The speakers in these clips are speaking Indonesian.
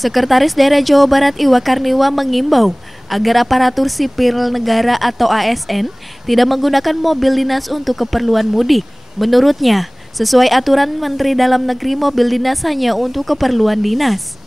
Sekretaris Daerah Jawa Barat Iwa Karniwa mengimbau agar aparatur sipil negara atau ASN tidak menggunakan mobil dinas untuk keperluan mudik. Menurutnya, sesuai aturan Menteri Dalam Negeri mobil dinas hanya untuk keperluan dinas.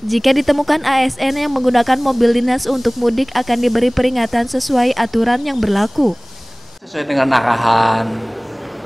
Jika ditemukan ASN yang menggunakan mobil dinas untuk mudik akan diberi peringatan sesuai aturan yang berlaku. Sesuai dengan arahan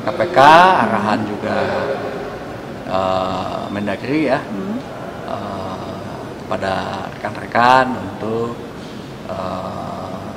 KPK, arahan juga uh, Mendagri ya. Hmm kepada rekan-rekan untuk uh,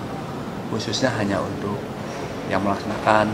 khususnya hanya untuk yang melaksanakan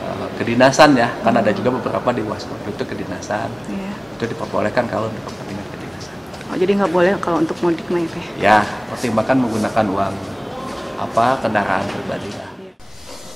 uh, kedinasan ya kan ada juga beberapa di Wasmor itu kedinasan yeah. itu diperbolehkan kalau untuk kepentingan kedinasan. Oh jadi nggak boleh kalau untuk mudik mah ya? Ya pertimbangkan menggunakan uang apa kendaraan pribadi lah.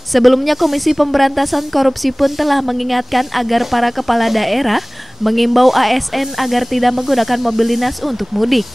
Sebelumnya Komisi Pemberantasan Korupsi pun telah mengingatkan agar para kepala daerah mengimbau ASN agar tidak menggunakan mobil dinas untuk mudik.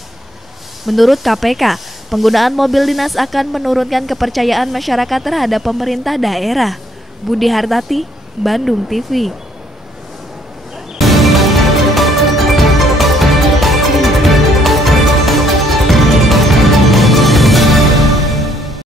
Menurut KPK, penggunaan mobil dinas akan menurunkan kepercayaan masyarakat terhadap pemerintah daerah. Budi Hartati, Bandung TV.